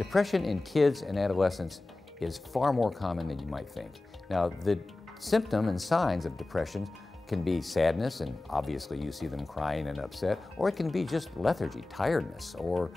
Depression in kids and adolescents is far more common than you might think. Now, the symptom and signs of depression can be sadness, and obviously you see them crying and upset, or it can be just lethargy, tiredness, or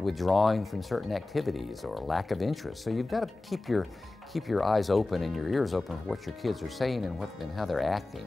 withdrawing from certain activities, or lack of interest. So you've got to keep your, keep your eyes open and your ears open for what your kids are saying and, what, and how they're acting.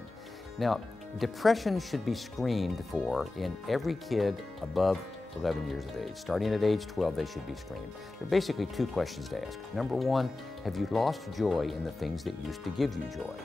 Now, depression should be screened for in every kid above 11 years of age. Starting at age 12, they should be screened. There are basically two questions to ask. Number one, have you lost joy in the things that used to give you joy?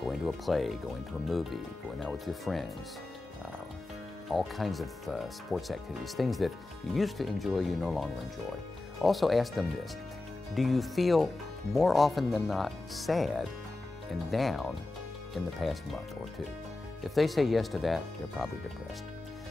Going to a play, going to a movie, going out with your friends, uh, all kinds of uh, sports activities, things that you used to enjoy, you no longer enjoy. Also ask them this, do you feel more often than not sad and down in the past month or two? If they say yes to that, they're probably depressed.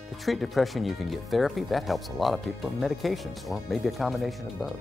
To treat depression, you can get therapy. That helps a lot of people, and medications, or maybe a combination of both.